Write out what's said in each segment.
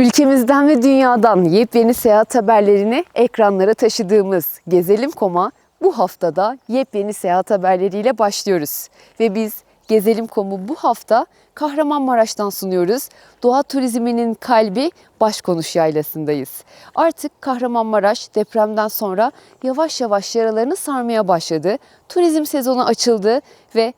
Ülkemizden ve dünyadan yepyeni seyahat haberlerini ekranlara taşıdığımız Gezelim Kom'a bu haftada yepyeni seyahat haberleriyle başlıyoruz. Ve biz Gezelim Kom'u bu hafta Kahramanmaraş'tan sunuyoruz. Doğa turizminin kalbi Başkonuş Yaylası'ndayız. Artık Kahramanmaraş depremden sonra yavaş yavaş yaralarını sarmaya başladı. Turizm sezonu açıldı ve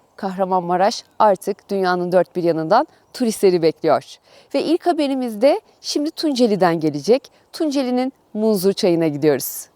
Kahramanmaraş artık dünyanın dört bir yanından turistleri bekliyor. Ve ilk haberimiz de şimdi Tunceli'den gelecek. Tunceli'nin Munzur Çayı'na gidiyoruz.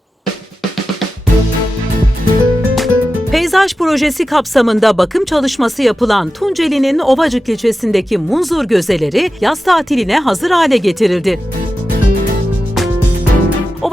Peyzaj projesi kapsamında bakım çalışması yapılan Tunceli'nin Ovacık ilçesindeki Munzur gözeleri yaz tatiline hazır hale getirildi.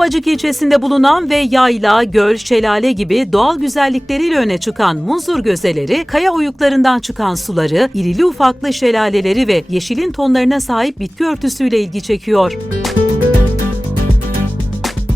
Ovacık ilçesinde bulunan ve yayla, göl, şelale gibi doğal güzellikleriyle öne çıkan Munzur gözeleri, kaya oyuklarından çıkan suları, irili ufaklı şelaleleri ve yeşilin tonlarına sahip bitki örtüsüyle ilgi çekiyor.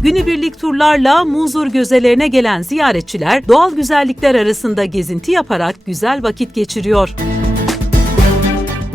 Günübirlik turlarla Munzur gözelerine gelen ziyaretçiler doğal güzellikler arasında gezinti yaparak güzel vakit geçiriyor.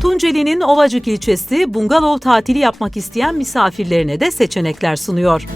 Tunceli'nin Ovacık ilçesi bungalov tatili yapmak isteyen misafirlerine de seçenekler sunuyor.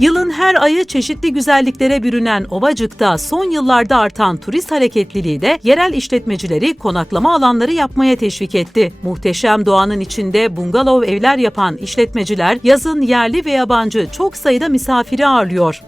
Yılın her ayı çeşitli güzelliklere bürünen Ovacık'ta son yıllarda artan turist hareketliliği de yerel işletmecileri konaklama alanları yapmaya teşvik etti. Muhteşem doğanın içinde bungalov evler yapan işletmeciler yazın yerli ve yabancı çok sayıda misafiri ağırlıyor.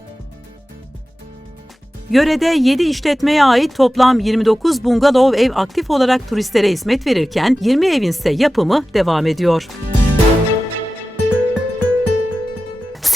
Yörede 7 işletmeye ait toplam 29 bungalov ev aktif olarak turistlere hizmet verirken 20 evin ise yapımı devam ediyor.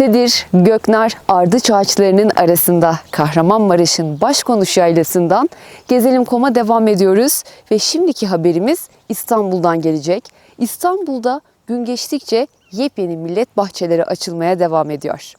Sedir, Göknar, Ardıç ağaçlarının arasında Kahramanmaraş'ın Başkonuş Yaylası'ndan Gezelim Kom'a devam ediyoruz. Ve şimdiki haberimiz İstanbul'dan gelecek. İstanbul'da gün geçtikçe yepyeni millet bahçeleri açılmaya devam ediyor.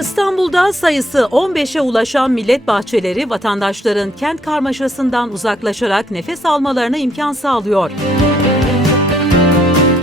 İstanbul'da sayısı 15'e ulaşan millet bahçeleri vatandaşların kent karmaşasından uzaklaşarak nefes almalarına imkan sağlıyor.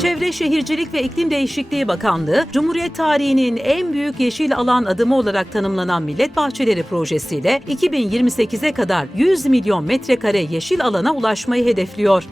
Çevre Şehircilik ve İklim Değişikliği Bakanlığı, Cumhuriyet tarihinin en büyük yeşil alan adımı olarak tanımlanan Millet Bahçeleri projesiyle 2028'e kadar 100 milyon metrekare yeşil alana ulaşmayı hedefliyor.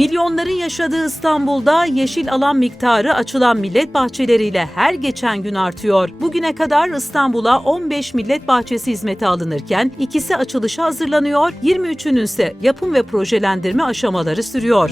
Milyonların yaşadığı İstanbul'da yeşil alan miktarı açılan millet bahçeleriyle her geçen gün artıyor. Bugüne kadar İstanbul'a 15 millet bahçesi hizmete alınırken ikisi açılışa hazırlanıyor, 23'ünün ise yapım ve projelendirme aşamaları sürüyor.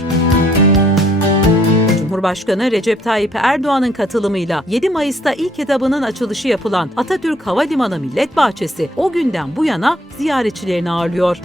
Cumhurbaşkanı Recep Tayyip Erdoğan'ın katılımıyla 7 Mayıs'ta ilk etabının açılışı yapılan Atatürk Havalimanı Millet Bahçesi o günden bu yana ziyaretçilerini ağırlıyor.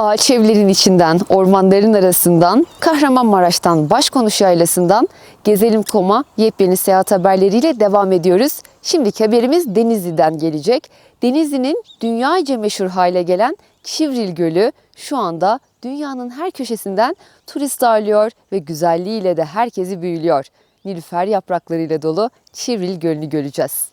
Ağaç evlerin içinden, ormanların arasından, Kahramanmaraş'tan, Başkonuş Yaylası'ndan Gezelim Kom'a yepyeni seyahat haberleriyle devam ediyoruz. Şimdiki haberimiz Denizli'den gelecek. Denizli'nin dünyaca meşhur hale gelen Çivril Gölü şu anda dünyanın her köşesinden turist ağırlıyor ve güzelliğiyle de herkesi büyülüyor. Nilüfer yapraklarıyla dolu Çivril Gölü'nü göreceğiz.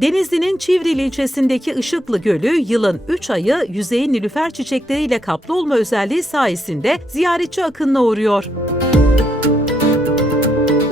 Denizli'nin Çivril ilçesindeki Işıklı Gölü yılın 3 ayı yüzeyi nilüfer çiçekleriyle kaplı olma özelliği sayesinde ziyaretçi akınına uğruyor.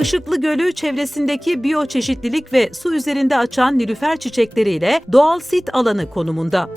Işıklı Gölü çevresindeki biyoçeşitlilik ve su üzerinde açan nilüfer çiçekleriyle doğal sit alanı konumunda.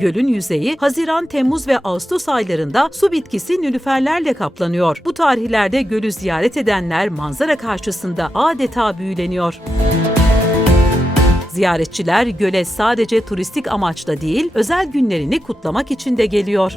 Gölün yüzeyi Haziran, Temmuz ve Ağustos aylarında su bitkisi nilüferlerle kaplanıyor. Bu tarihlerde gölü ziyaret edenler manzara karşısında adeta büyüleniyor. Ziyaretçiler göle sadece turistik amaçla değil, özel günlerini kutlamak için de geliyor.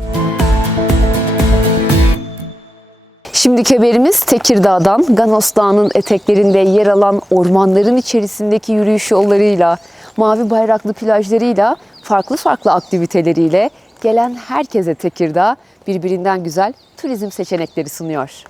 Şimdiki haberimiz Tekirdağ'dan Ganos Dağı'nın eteklerinde yer alan ormanların içerisindeki yürüyüş yollarıyla, mavi bayraklı plajlarıyla, farklı farklı aktiviteleriyle gelen herkese Tekirdağ birbirinden güzel turizm seçenekleri sunuyor.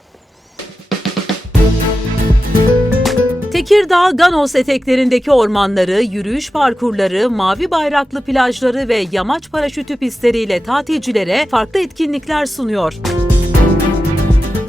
Tekirdağ, Ganos eteklerindeki ormanları, yürüyüş parkurları, mavi bayraklı plajları ve yamaç paraşütü pistleriyle tatilcilere farklı etkinlikler sunuyor.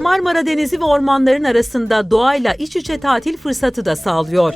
Marmara Denizi ve ormanların arasında doğayla iç içe tatil fırsatı da sağlıyor.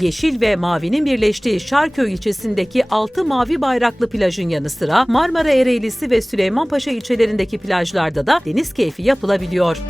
Yeşil ve mavinin birleştiği Şarköy ilçesindeki 6 mavi bayraklı plajın yanı sıra Marmara Ereğlisi ve Süleymanpaşa ilçelerindeki plajlarda da deniz keyfi yapılabiliyor.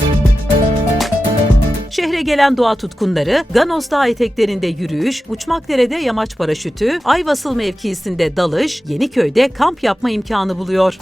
Şehre gelen doğa tutkunları Ganos Dağı eteklerinde yürüyüş, Uçmakdere'de yamaç paraşütü, Ayvasıl mevkiisinde dalış, Yeniköy'de kamp yapma imkanı buluyor.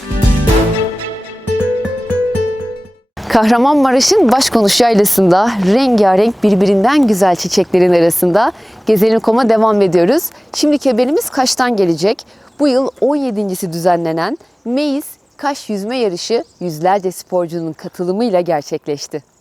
Kahramanmaraş'ın Başkonuş Yaylası'nda rengarenk birbirinden güzel çiçeklerin arasında Gezelim Kom'a devam ediyoruz. Şimdiki haberimiz Kaş'tan gelecek. Bu yıl 17.si düzenlenen Meis Kaş Yüzme Yarışı yüzlerce sporcunun katılımıyla gerçekleşti.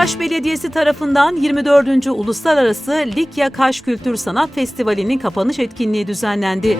Kaş Belediyesi tarafından 24. Uluslararası Likya Kaş Kültür Sanat Festivali'nin kapanış etkinliği düzenlendi.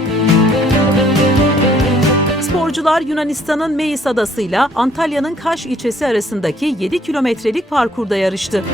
Sporcular Yunanistan'ın Meis adasıyla Antalya'nın Kaş ilçesi arasındaki 7 kilometrelik parkurda yarıştı.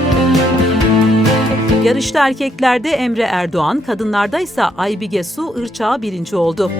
Yarışta erkeklerde Emre Erdoğan, kadınlarda ise Aybige Su Irçağ birinci oldu.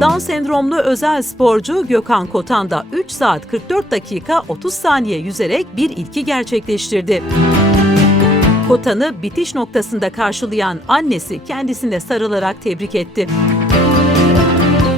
Down sendromlu özel sporcu Gökhan Kotan da 3 saat 44 dakika 30 saniye yüzerek bir ilki gerçekleştirdi. Kotan'ı bitiş noktasında karşılayan annesi kendisine sarılarak tebrik etti.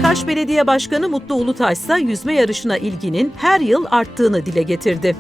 Kaş Belediye Başkanı Mutlu Ulutaş ise yüzme yarışına ilginin her yıl arttığını dile getirdi.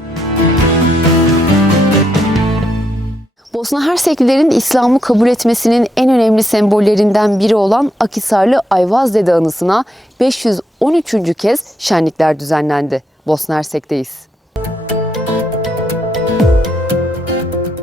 Bosna Herseklilerin İslam'ı kabul etmesinin en önemli sembollerinden biri olan Akisarlı Ayvaz Dede anısına 513. kez şenlikler düzenlendi. Bosna Hersek'teyiz.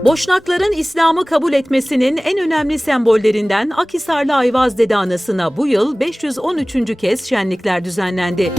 Boşnakların İslam'ı kabul etmesinin en önemli sembollerinden Akisarlı Ayvaz Dede Anası'na bu yıl 513. kez şenlikler düzenlendi.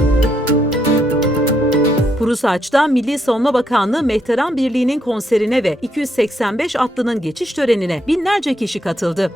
Purusaç'ta Milli Savunma Bakanlığı Mehteran Birliği'nin konserine ve 285 atlının geçiş törenine binlerce kişi katıldı.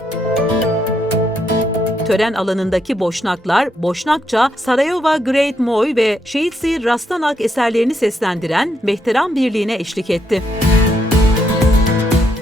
Tören alanındaki Boşnaklar, Boşnakça, Sarayova Great Moy ve Şehitsi Rastanak eserlerini seslendiren Mehteran Birliği'ne eşlik etti.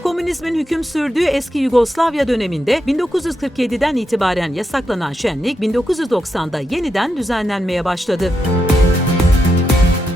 Komünizmin hüküm sürdüğü eski Yugoslavya döneminde 1947'den itibaren yasaklanan şenlik 1990'da yeniden düzenlenmeye başladı.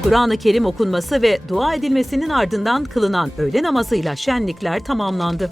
Kur'an-ı Kerim okunması ve dua edilmesinin ardından kılınan öğle namazıyla şenlikler tamamlandı.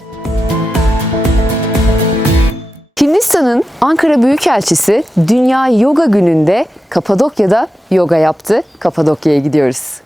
Hindistan'ın Ankara Büyükelçisi Dünya Yoga Günü'nde Kapadokya'da yoga yaptı. Kapadokya'ya gidiyoruz.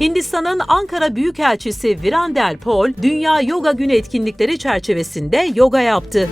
Hindistan'ın Ankara Büyükelçisi Virandel Paul, Dünya Yoga Günü etkinlikleri çerçevesinde yoga yaptı.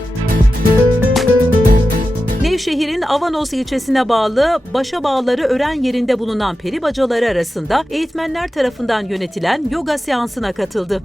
Nevşehir'in Avanos ilçesine bağlı Başa Bağları ören yerinde bulunan peri bacaları arasında eğitmenler tarafından yönetilen yoga seansına katıldı.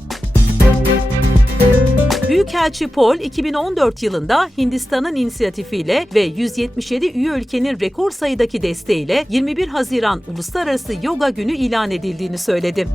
Büyükelçi Paul 2014 yılında Hindistan'ın inisiyatifiyle ve 177 üye ülkenin rekor sayıdaki desteğiyle 21 Haziran Uluslararası Yoga Günü ilan edildiğini söyledi.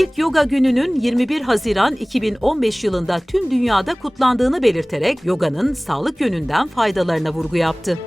İlk yoga gününün 21 Haziran 2015 yılında tüm dünyada kutlandığını belirterek yoganın sağlık yönünden faydalarına vurgu yaptı.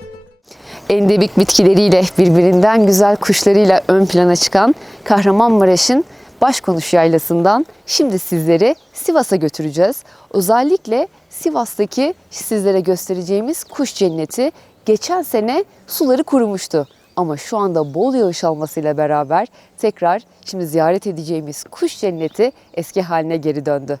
Endemik bitkileriyle birbirinden güzel kuşlarıyla ön plana çıkan Kahramanmaraş'ın Başkonuş Yaylası'ndan şimdi sizleri Sivas'a götüreceğiz. Özellikle Sivas'taki sizlere göstereceğimiz kuş cenneti geçen sene suları kurumuştu. Ama şu anda bol yağış almasıyla beraber tekrar şimdi ziyaret edeceğimiz kuş cenneti eski haline geri döndü.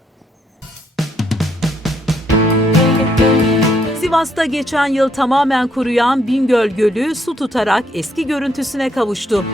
Sivas'ta geçen yıl tamamen kuruyan Bingöl Gölü su tutarak eski görüntüsüne kavuştu.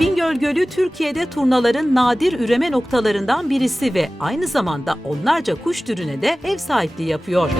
Bingöl Gölü Türkiye'de turnaların nadir üreme noktalarından birisi ve aynı zamanda onlarca kuş türüne de ev sahipliği yapıyor.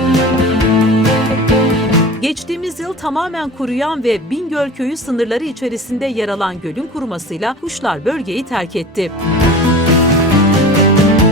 Geçtiğimiz yıl tamamen kuruyan ve Bingöl köyü sınırları içerisinde yer alan gölün kurumasıyla kuşlar bölgeyi terk etti.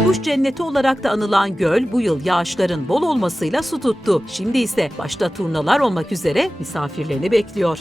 Kuş cenneti olarak da anılan göl bu yıl yağışların bol olmasıyla su tuttu. Şimdi ise başta turnalar olmak üzere misafirlerini bekliyor.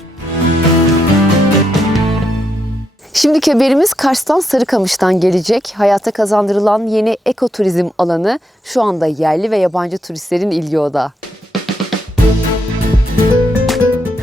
Şimdiki haberimiz Kars'tan Sarıkamış'tan gelecek. Hayata kazandırılan yeni ekoturizm alanı şu anda yerli ve yabancı turistlerin ilgi odağı.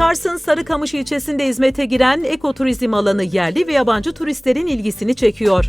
Kars'ın Sarıkamış ilçesinde hizmete giren ekoturizm alanı yerli ve yabancı turistlerin ilgisini çekiyor.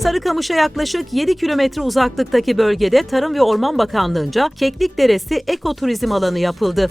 Sarıkamış'a yaklaşık 7 kilometre uzaklıktaki bölgede Tarım ve Orman Bakanlığı'nca Keklik Deresi ekoturizm alanı yapıldı.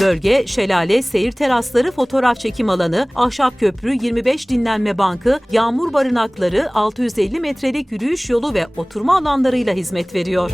Bölge, şelale, seyir terasları, fotoğraf çekim alanı, ahşap köprü, 25 dinlenme bankı, yağmur barınakları, 650 metrelik yürüyüş yolu ve oturma alanlarıyla hizmet veriyor.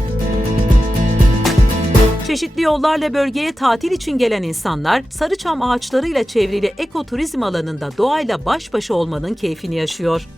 Çeşitli yollarla bölgeye tatil için gelen insanlar sarıçam ağaçlarıyla çevrili ekoturizm alanında doğayla baş başa olmanın keyfini yaşıyor.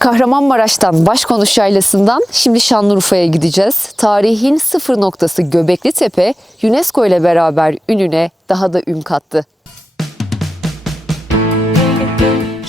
Kahramanmaraş'tan Başkonuş Yaylası'ndan şimdi Şanlıurfa'ya gideceğiz. Tarihin sıfır noktası Göbekli Tepe, UNESCO ile beraber ününe daha da ün kattı.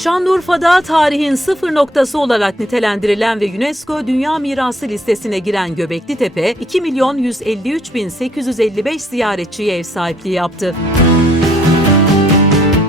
Şanlıurfa'da tarihin sıfır noktası olarak nitelendirilen ve UNESCO Dünya Mirası listesine giren Göbekli Tepe, 2 milyon 153 bin 855 ziyaretçiye ev sahipliği yaptı.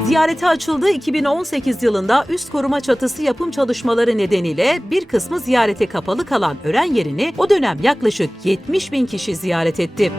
Ziyarete açıldığı 2018 yılında üst koruma çatısı yapım çalışmaları nedeniyle bir kısmı ziyarete kapalı kalan ören yerini o dönem yaklaşık 70 bin kişi ziyaret etti.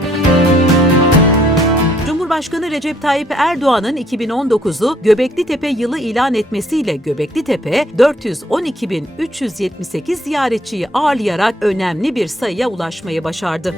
Cumhurbaşkanı Recep Tayyip Erdoğan'ın 2019'u Göbekli Tepe yılı ilan etmesiyle Göbekli Tepe 412.378 ziyaretçiyi ağırlayarak önemli bir sayıya ulaşmayı başardı.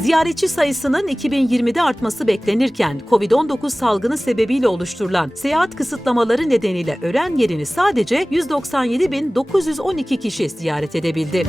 Ziyaretçi sayısının 2020'de artması beklenirken COVID-19 salgını sebebiyle oluşturulan seyahat kısıtlamaları nedeniyle ören yerini sadece 197.912 kişi ziyaret edebildi.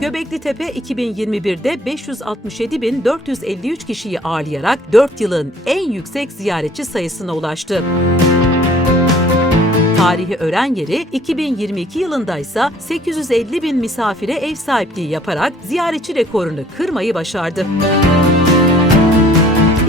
Göbekli Tepe 2021'de 567.453 kişiyi ağırlayarak 4 yılın en yüksek ziyaretçi sayısına ulaştı. Tarihi ören yeri 2022 yılında ise 850 bin misafire ev sahipliği yaparak ziyaretçi rekorunu kırmayı başardı.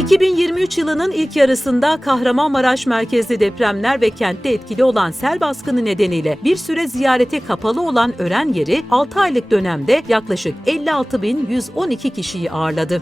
2023 yılının ilk yarısında Kahramanmaraş merkezli depremler ve kentte etkili olan sel baskını nedeniyle bir süre ziyarete kapalı olan ören yeri 6 aylık dönemde yaklaşık 56.112 kişiyi ağırladı.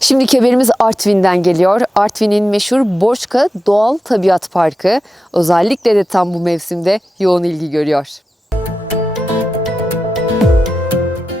Şimdiki haberimiz Artvin'den geliyor. Artvin'in meşhur Borçka Doğal Tabiat Parkı özellikle de tam bu mevsimde yoğun ilgi görüyor.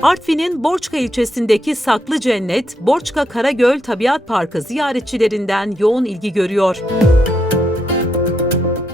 Artvin'in Borçka ilçesindeki Saklı Cennet, Borçka Karagöl Tabiat Parkı ziyaretçilerinden yoğun ilgi görüyor.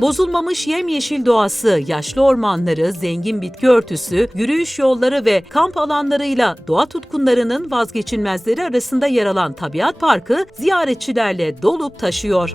Bozulmamış yemyeşil doğası, yaşlı ormanları, zengin bitki örtüsü, yürüyüş yolları ve kamp alanlarıyla doğa tutkunlarının vazgeçilmezleri arasında yer alan Tabiat Parkı ziyaretçilerle dolup taşıyor.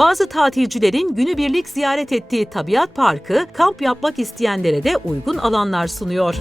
Bazı tatilcilerin günübirlik ziyaret ettiği Tabiat Parkı, kamp yapmak isteyenlere de uygun alanlar sunuyor.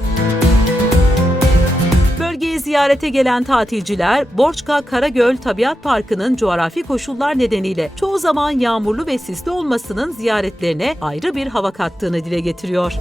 Bölgeye ziyarete gelen tatilciler, Borçka Karagöl Tabiat Parkı'nın coğrafi koşullar nedeniyle çoğu zaman yağmurlu ve sisli olmasının ziyaretlerine ayrı bir hava kattığını dile getiriyor.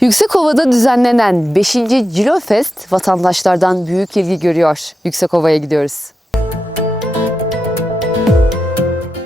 Yüksekova'da düzenlenen 5. Cilo Fest vatandaşlardan büyük ilgi görüyor. Yüksekova'ya gidiyoruz.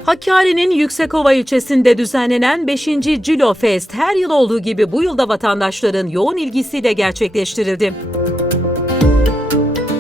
Hakkari'nin Yüksekova ilçesinde düzenlenen 5. Cilo Fest her yıl olduğu gibi bu yılda vatandaşların yoğun ilgisiyle gerçekleştirildi.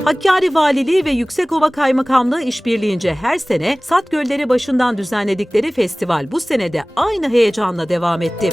Hakkari Valiliği ve Yüksekova Kaymakamlığı işbirliğince her sene Sat Gölleri başından düzenledikleri festival bu sene de aynı heyecanla devam etti.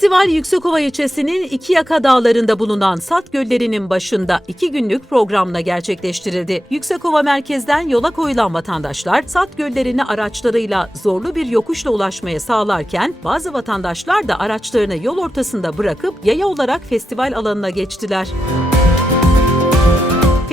Festival Yüksekova ilçesinin iki yaka dağlarında bulunan Sat Göllerinin başında iki günlük programla gerçekleştirildi. Yüksekova merkezden yola koyulan vatandaşlar Sat Göllerine araçlarıyla zorlu bir yokuşla ulaşmaya sağlarken bazı vatandaşlar da araçlarını yol ortasında bırakıp yaya olarak festival alanına geçtiler.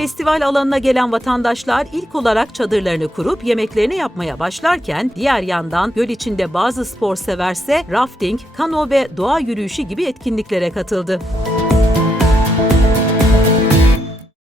Festival alanına gelen vatandaşlar ilk olarak çadırlarını kurup yemeklerini yapmaya başlarken diğer yandan göl içinde bazı spor severse rafting, kano ve doğa yürüyüşü gibi etkinliklere katıldı.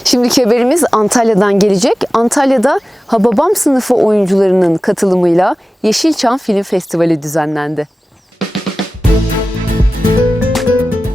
Şimdiki haberimiz Antalya'dan gelecek. Antalya'da Hababam sınıfı oyuncularının katılımıyla Yeşilçam Film Festivali düzenlendi.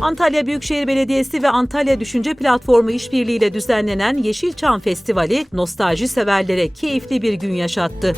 Antalya Büyükşehir Belediyesi ve Antalya Düşünce Platformu işbirliğiyle düzenlenen Yeşilçam Festivali nostalji severlere keyifli bir gün yaşattı.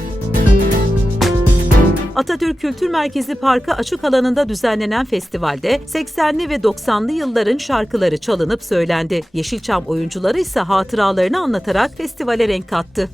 Atatürk Kültür Merkezi Parkı açık alanında düzenlenen festivalde 80'li ve 90'lı yılların şarkıları çalınıp söylendi. Yeşilçam oyuncuları ise hatıralarını anlatarak festivale renk kattı.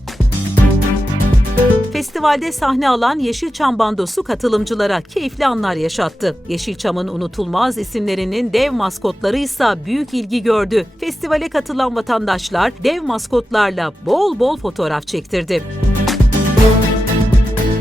Festivalde sahne alan Yeşilçam bandosu katılımcılara keyifli anlar yaşattı. Yeşilçam'ın unutulmaz isimlerinin dev maskotları ise büyük ilgi gördü. Festivale katılan vatandaşlar dev maskotlarla bol bol fotoğraf çektirdi.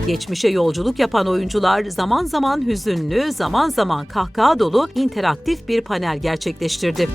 Geçmişe yolculuk yapan oyuncular zaman zaman hüzünlü, zaman zaman kahkaha dolu interaktif bir panel gerçekleştirdi.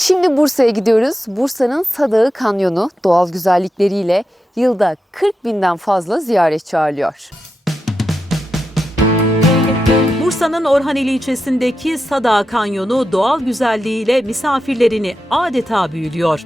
Şimdi Bursa'ya gidiyoruz. Bursa'nın Sadağı Kanyonu doğal güzellikleriyle yılda 40 binden fazla ziyaretçi ağırlıyor. Bursa'nın Orhaneli ilçesindeki Sadağ Kanyonu doğal güzelliğiyle misafirlerini adeta büyülüyor.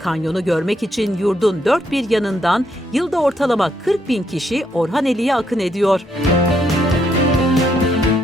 Kanyonu görmek için yurdun dört bir yanından yılda ortalama 40 bin kişi Orhaneli'ye akın ediyor.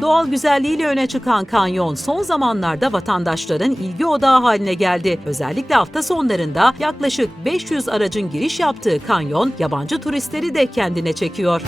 Doğal güzelliğiyle öne çıkan kanyon son zamanlarda vatandaşların ilgi odağı haline geldi. Özellikle hafta sonlarında yaklaşık 500 aracın giriş yaptığı kanyon yabancı turistleri de kendine çekiyor.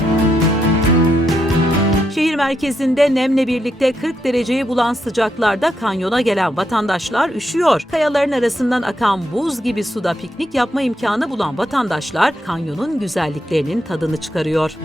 Şehir merkezinde nemle birlikte 40 dereceyi bulan sıcaklarda kanyona gelen vatandaşlar üşüyor. Kayaların arasından akan buz gibi suda piknik yapma imkanı bulan vatandaşlar kanyonun güzelliklerinin tadını çıkarıyor.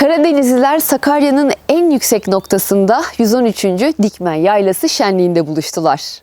Karadenizliler Sakarya'nın en yüksek noktasında 113. Dikmen Yaylası şenliğinde buluştular.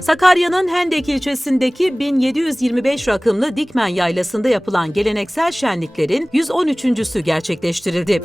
Sakarya'nın Hendek ilçesindeki 1725 rakımlı Dikmen Yaylası'nda yapılan geleneksel şenliklerin 113.sü gerçekleştirildi.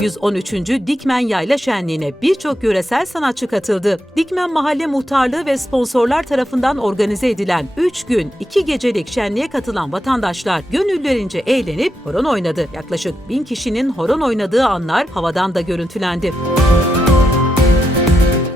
113. Dikmen Yayla Şenliği'ne birçok yöresel sanatçı katıldı. Dikmen Mahalle Muhtarlığı ve sponsorlar tarafından organize edilen 3 gün 2 gecelik şenliğe katılan vatandaşlar gönüllerince eğlenip horon oynadı. Yaklaşık 1000 kişinin horon oynadığı anlar havadan da görüntülendi.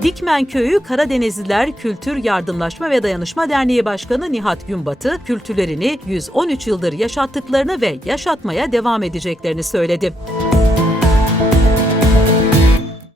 Dikmen Köyü Karadenizliler Kültür Yardımlaşma ve Dayanışma Derneği Başkanı Nihat Günbatı, kültürlerini 113 yıldır yaşattıklarını ve yaşatmaya devam edeceklerini söyledi.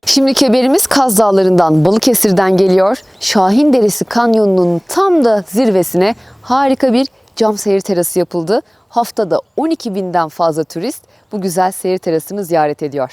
Şimdiki haberimiz Kaz Dağları'ndan, Balıkesir'den geliyor. Şahin Deresi Kanyonu'nun tam da zirvesine harika bir cam seyir terası yapıldı. Haftada 12 binden fazla turist bu güzel seyir terasını ziyaret ediyor.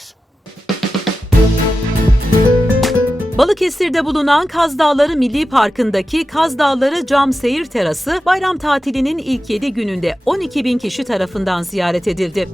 Balıkesir'de bulunan Kaz Dağları Milli Parkı'ndaki Kaz Dağları Cam Seyir Terası bayram tatilinin ilk 7 gününde 12 bin kişi tarafından ziyaret edildi.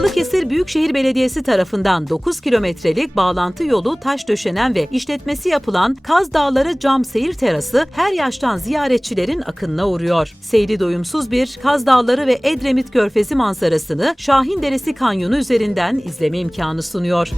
Balıkesir Büyükşehir Belediyesi tarafından 9 kilometrelik bağlantı yolu taş döşenen ve işletmesi yapılan Kaz Dağları Cam Seyir Terası her yaştan ziyaretçilerin akınına uğruyor. Seyri doyumsuz bir Kaz Dağları ve Edremit Körfezi manzarasını Şahin Deresi Kanyonu üzerinden izleme imkanı sunuyor.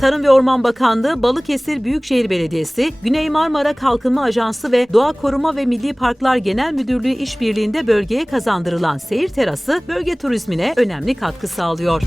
Tarım ve Orman Bakanlığı, Balıkesir Büyükşehir Belediyesi, Güney Marmara Kalkınma Ajansı ve Doğa Koruma ve Milli Parklar Genel Müdürlüğü işbirliğinde bölgeye kazandırılan seyir terası bölge turizmine önemli katkı sağlıyor.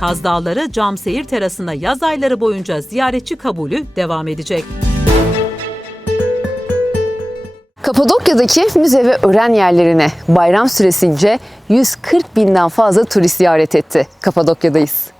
Kaz Dağları Cam Seyir Terası'na yaz ayları boyunca ziyaretçi kabulü devam edecek. Kapadokya'daki müze ve öğren yerlerine bayram süresince 140 binden fazla turist ziyaret etti. Kapadokya'dayız.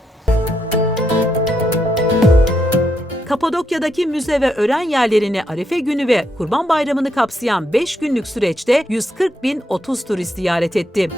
Kapadokya'daki müze ve öğren yerlerini Arife günü ve Kurban Bayramı'nı kapsayan 5 günlük süreçte 140 bin 30 turist ziyaret etti.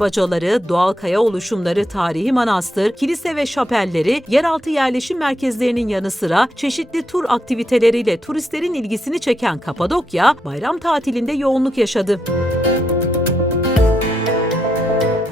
Bacaları, doğal kaya oluşumları, tarihi manastır, kilise ve şapelleri, yeraltı yerleşim merkezlerinin yanı sıra çeşitli tur aktiviteleriyle turistlerin ilgisini çeken Kapadokya, bayram tatilinde yoğunluk yaşadı.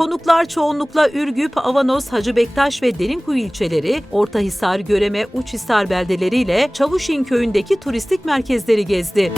Konuklar çoğunlukla Ürgüp, Avanos, Hacı Bektaş ve Derinkuyu ilçeleri, Ortahisar, Göreme, Uçhisar beldeleriyle Çavuşin köyündeki turistik merkezleri gezdi.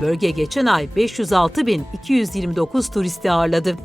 Bölge geçen ay 506.229 turisti ağırladı.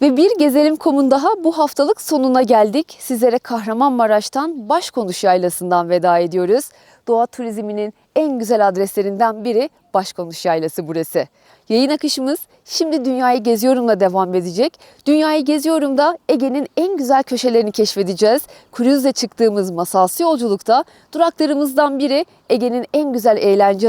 Ve bir Gezelim Kom'un daha bu haftalık sonuna geldik. Sizlere Kahramanmaraş'tan Başkonuş Yaylası'ndan veda ediyoruz. Doğa turizminin en güzel adreslerinden biri Başkonuş Yaylası burası. Yayın akışımız şimdi Dünyayı Geziyorum'la devam edecek. Dünyayı Geziyorum'da Ege'nin en güzel köşelerini keşfedeceğiz. Kruzle çıktığımız masalsı yolculukta duraklarımızdan biri Ege'nin en güzel eğlence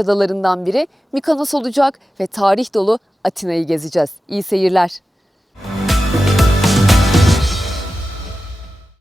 adalarından biri Mikonos olacak ve tarih dolu Atina'yı gezeceğiz. İyi seyirler.